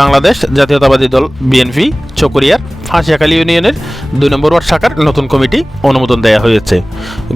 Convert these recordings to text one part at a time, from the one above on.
বাংলাদেশ জাতীয়তাবাদী দল বিএনপি চকরিয়ার ফাঁসিয়াখালী ইউনিয়নের দুই নম্বর ওয়ার্ড শাখার নতুন কমিটি অনুমোদন দেওয়া হয়েছে।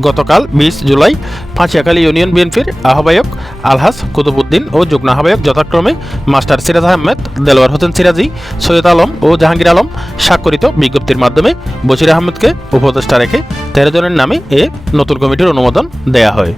গতকাল বিশ জুলাই ফাঁসিয়াখালী ইউনিয়ন বিএনপির আহ্বায়ক আলহাজ কুতুবুদ্দিন ও যুগ্ম আহ্বায়ক যথাক্রমে মাস্টার সিরাজ আহমেদ দেলোয়ার হোসেন সিরাজি সৈয়দ আলম ও জাহাঙ্গীর আলম স্বাক্ষরিত বিজ্ঞপ্তির মাধ্যমে বশির আহমেদকে উপদেষ্টা রেখে তেরো জনের নামে এ নতুন কমিটির অনুমোদন দেয়া হয়।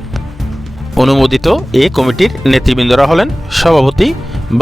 অনুমোদিত এ কমিটির নেতৃবৃন্দরা হলেন সভাপতি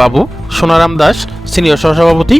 বাবু সোনারাম দাস, সিনিয়র সহসভাপতি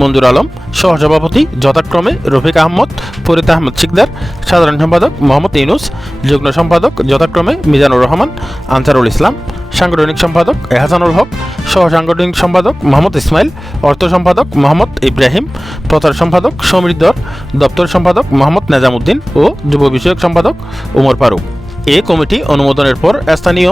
মঞ্জুর আলম, সহসভাপতি যথাক্রমে রফিক আহমদ, ফরিদ আহমদ শিকদার, সাধারণ সম্পাদক মোহাম্মদ ইউনুস, যুগ্ম সম্পাদক যথাক্রমে মিজানুর রহমান, আনসারুল ইসলাম, সাংগঠনিক সম্পাদক এহাসানুল হক সহ সাংগঠনিক সম্পাদক মোহাম্মদ ইসমাইল, অর্থ সম্পাদক মোহাম্মদ ইব্রাহিম, প্রচার সম্পাদক সমৃদ্ধর দপ্তর সম্পাদক মোহাম্মদ নেজামুদ্দিন ও যুব বিষয়ক সম্পাদক উমর ফারুক। এ কমিটি অনুমোদনের পর স্থানীয়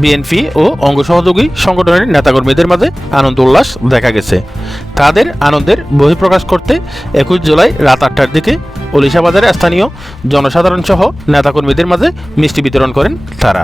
বিএনপি ও অঙ্গ সহযোগী সংগঠনের নেতাকর্মীদের মাঝে আনন্দ উল্লাস দেখা গেছে। তাদের আনন্দের বহিঃপ্রকাশ করতে একুশ জুলাই রাত আটটার দিকে ওলিশা বাজারে স্থানীয় জনসাধারণ সহ নেতাকর্মীদের মাঝে মিষ্টি বিতরণ করেন তারা।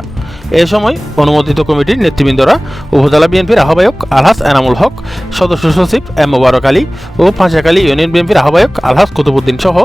এ সময় অনুমোদিত কমিটির নেতৃবৃন্দরা উপজেলা বিএনপির আহ্বায়ক আলহাস এনামুল হক, সদস্য সচিব এম মোবারক আলী ও পাঁচাকালী ইউনিয়ন বিএনপির আহ্বায়ক আলহাস কুতুবুদ্দিন সহ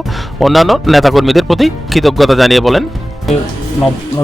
অন্যান্য নেতাকর্মীদের প্রতি কৃতজ্ঞতা জানিয়ে বলেন নব-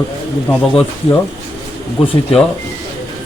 নব- ঘোষিত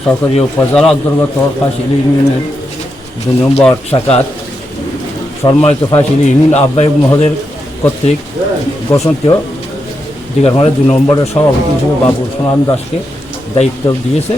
সরকারি উপজেলা অন্তর্গত ফাঁসিল ইউনিয়নের দুই নম্বর শাখাত সম্মানিত ফাঁসিল ইউনিয়ন আহ্বায়ক মহোদয়ের কর্তৃক ঘোষিত দিঘারমালের দুই নম্বরের সভাপতি হিসেবে বাবু সোনাম দাসকে দায়িত্ব দিয়েছে।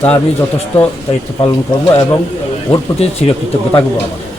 তা আমি যথেষ্ট দায়িত্ব পালন করব এবং ওর প্রতি চিরকৃতজ্ঞ থাকব আমার।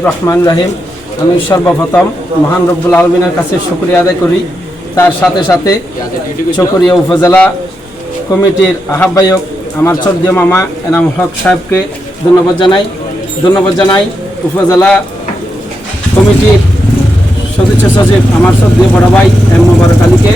রহমান রাহিম। আমি সর্বপ্রথম মহান রব্বুল আলমিনের কাছে শুক্রিয়া আদায় করি। তার সাথে সাথে চকরিয়া উপজেলা কমিটির আহ্বায়ক আমার শ্রদ্ধীয় মামা এনাম হক সাহেবকে ধন্যবাদ জানাই। ধন্যবাদ জানাই উপজেলা কমিটির সদস্য সচিব আমার শ্রদ্ধীয় বড় ভাই এম মোবারক আলীকে।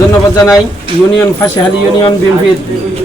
ধন্যবাদ জানাই ইউনিয়ন ফাঁসিহালি ইউনিয়ন বিএনপির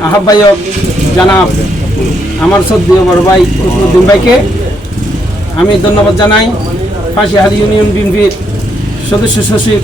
আহ্বায়ক জানাব আমার শ্রদ্ধীয় বড় ভাই কুসুদ্দিন ভাইকে। আমি ধন্যবাদ জানাই ফাঁসিহালি ইউনিয়ন বিএনপির সদস্য সচিব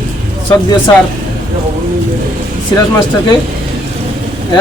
শ্রদ্ধীয় স্যার সিরাজ মাস্টারকে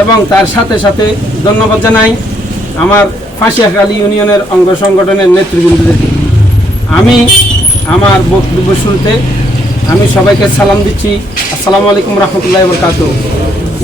এবং তার সাথে সাথে ধন্যবাদ জানাই আমার ফাঁসিয়াখালী ইউনিয়নের অঙ্গ সংগঠনের নেতৃবৃন্দদেরকে। আমি আমার বক্তব্য শুরুতে আমি সবাইকে সালাম দিচ্ছি। আসসালামু আলাইকুম রহমতুল্লাহ বরকাত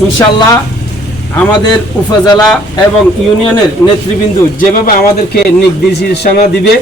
ইনশাল্লাহ আমাদের উপজেলা এবং ইউনিয়নের নেতৃবৃন্দ যেভাবে আমাদেরকে নির্দেশনা দিবে,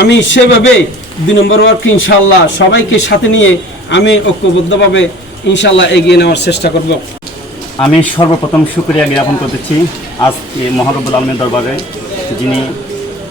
আমি সেভাবে দুই নম্বর ওয়ার্ডকে ইনশাল্লাহ সবাইকে সাথে নিয়ে আমি ঐক্যবদ্ধভাবে ইনশাল্লাহ এগিয়ে নেওয়ার চেষ্টা করব। আমি সর্বপ্রথম শুক্রিয়া জ্ঞাপন করতেছি আজকে মহারবুল আলমের দরবারে, যিনি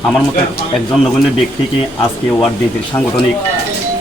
আমার মতো একজন নগণ্য ব্যক্তিকে আজকে ওয়ার্ড বিএনপির সাংগঠনিক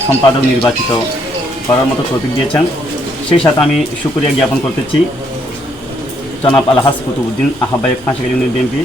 সম্পাদক নির্বাচিত করার মতো প্রতীক দিয়েছেন। সেই সাথে আমি শুক্রিয়া জ্ঞাপন করতেছি জনাব আলহাস কুতুবুদ্দিন আহ্বায়ক ফাঁসিকালী বিএনপি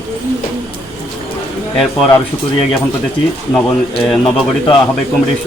এরপর আরও শুক্রিয়া জ্ঞাপন করতেছি। নব নবগঠিত আহ্বায়ক কমিটির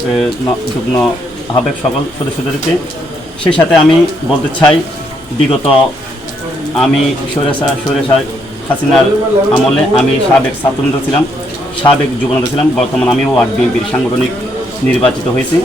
যুগ্ম আহ্বায়ক সকল সদস্যদেরকে। সেই সাথে আমি বলতে চাই, বিগত আমি সরেসা সরেসা হাসিনার আমলে আমি সাবেক ছাত্রনেতা ছিলাম, সাবেক যুবনেতা ছিলাম। বর্তমানে আমি ওয়ার্ড বিএনপির সাংগঠনিক নির্বাচিত হয়েছি।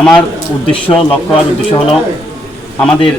আমার উদ্দেশ্য, লক্ষ্য আর উদ্দেশ্য হলো আমাদের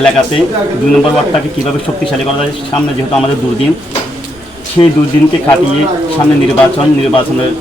এলাকাতে দুই নম্বর ওয়ার্ডটাকে কীভাবে শক্তিশালী করা যায়, সামনে যেহেতু আমাদের দুর্দিন সেই দুর্দিনকে কাটিয়ে সামনে নির্বাচন, নির্বাচনের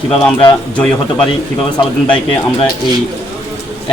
কীভাবে আমরা জয়ী হতে পারি, কীভাবে সালাউদ্দিন ভাইকে আমরা এই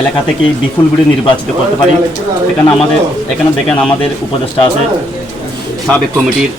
এলাকা থেকে বিপুল বিড়ে নির্বাচিত করতে পারি, এখানে আমাদের, এখানে দেখেন আমাদের উপদেষ্টা আছে, সাবেক কমিটির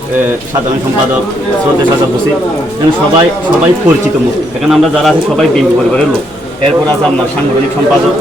সাধারণ সম্পাদক শ্রদ্ধা সাজা বসি, এখানে সবাই সবাই পরিচিত মুখ। এখানে আমরা যারা আছে সবাই বিএনপি পরিবারের লোক। এরপর আছে আপনার সাংগঠনিক সম্পাদক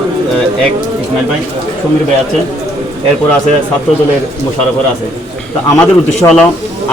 এক ইসমাইল ভাই, সমীর ভাই আছে। এরপর আছে ছাত্র দলের মোশারফর আছে। তো আমাদের উদ্দেশ্য হলো,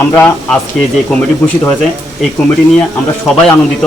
আমরা আজকে যে কমিটি ঘোষিত হয়েছে, এই কমিটি নিয়ে আমরা সবাই আনন্দিত।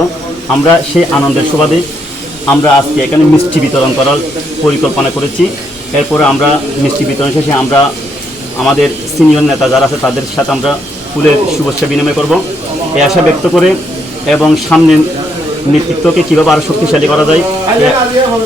আমরা সেই আনন্দের সুবাদে আমরা আজকে এখানে মিষ্টি বিতরণ করার পরিকল্পনা করেছি। এরপরে আমরা মিষ্টি বিতরণ শেষে আমরা আমাদের সিনিয়র নেতা যারা আছে, তাদের সাথে আমরা ফুলের শুভেচ্ছা বিনিময় করব। এই আশা ব্যক্ত করে এবং সামনে নেতৃত্বকে কীভাবে আরও শক্তিশালী করা যায়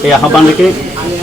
এই আহ্বান রেখে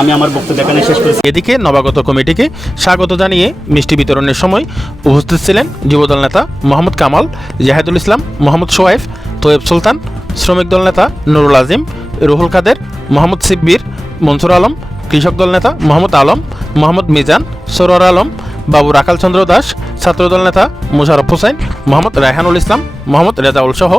আমি আমার বক্তব্য এখানে শেষ করেছি। এদিকে নবাগত কমিটিকে স্বাগত জানিয়ে মিষ্টি বিতরণের সময় উপস্থিত ছিলেন যুবদল নেতা মোহাম্মদ কামাল, জাহেদুল ইসলাম, মোহাম্মদ সোয়াইফ, তোয়েব সুলতান, শ্রমিক দল নেতা নুরুল আজিম, রুহুল কাদের, মোহাম্মদ সিব্বির, মনসুর আলম, কৃষক দল নেতা মোহাম্মদ আলম, মোহাম্মদ মিজান, সরোয়ার আলম বাবু রাখাল চন্দ্র দাস ছাত্রদল নেতা মুশারফ হোসেন মোহাম্মদ রায়হানুল ইসলাম মোহাম্মদ রেজাউল সহ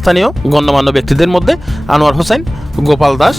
স্থানীয় গণ্যমান্য ব্যক্তিদের মধ্যে আনোয়ার হোসেন গোপাল দাস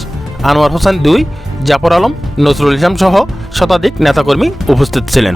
আনোয়ার হোসেন দুই জাফর আলম নজরুল ইসলাম সহ শতাধিক নেতাকর্মী উপস্থিত ছিলেন।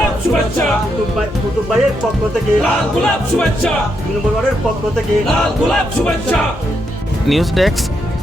News desk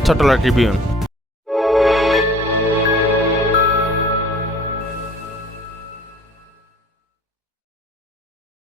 Chattala tribune.